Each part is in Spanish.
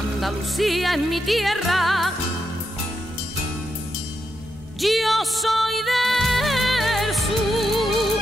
Andalucía es mi tierra. Yo soy del sur,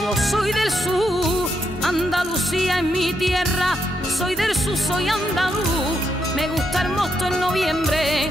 yo soy del sur, Andalucía es mi tierra, soy del sur, soy andaluz, me gusta el mosto en noviembre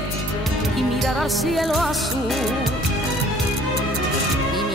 y mirar al cielo azul.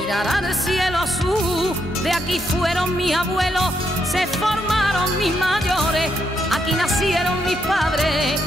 Mirar al cielo azul, de aquí fueron mis abuelos, se formaron mis mayores, aquí nacieron mis padres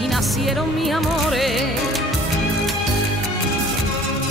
y nacieron mis amores.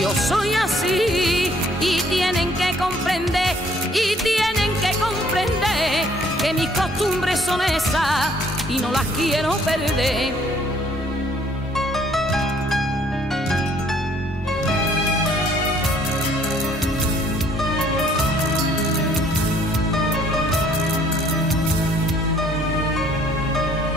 Yo soy así y tienen que comprender, y tienen que comprender que mis costumbres son esas y no las quiero perder.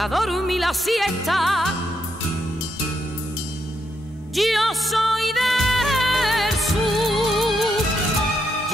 Me gusta dormir la siesta. Yo soy del sur,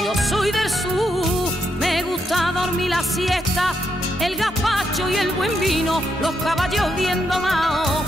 yo soy del sur, me gusta dormir la siesta, el gazpacho y el buen vino, los caballos bien domados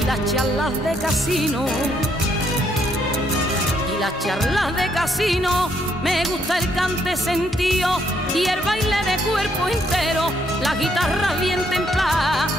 y las charlas de casino. Y las charlas de casino, me gusta el cante sentido y el baile de cuerpo entero, las guitarras bien templadas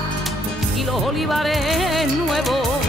y los olivares nuevos.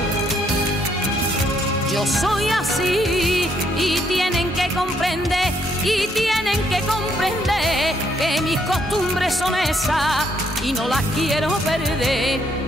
Yo soy así y tienen que comprender, y tienen que comprender que mis costumbres son esas y no las quiero perder.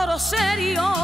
Toros serios.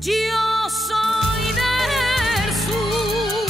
Yo soy del sur,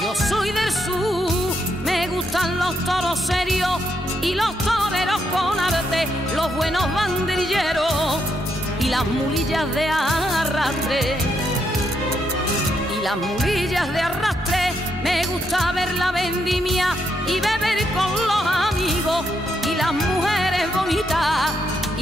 yo soy del sur. Me gustan los toros serios y los toreros con arte, los buenos banderilleros y las mulillas de arrastre. Y las mulillas de arrastre, me gusta ver la vendimia y beber con los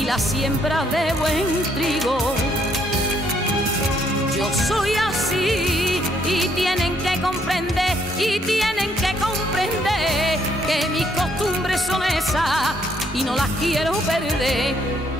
y las siembras de buen trigo. Yo soy así y tienen que comprender y tienen que comprender que mis costumbres son esas y no las quiero perder.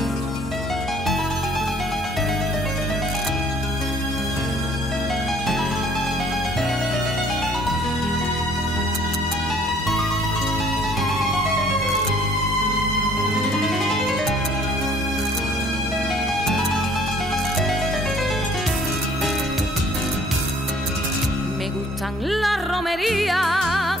Las romerías.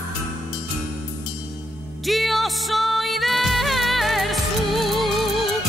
Yo soy del sur,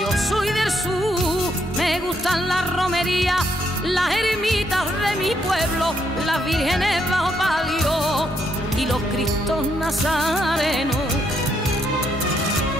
yo soy del sur, me gustan las romerías, las ermitas de mi pueblo, las vírgenes bajo palio y los cristos nazarenos.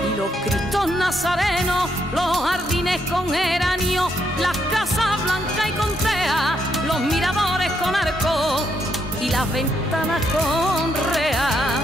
Y los cristos nazarenos, los jardines con geranio, las casas blancas y con teja, las ventanas con rea.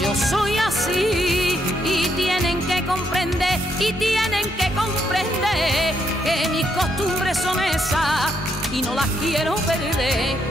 Yo soy así y tienen que comprender y tienen que comprender que mis costumbres son esas y no las quiero perder.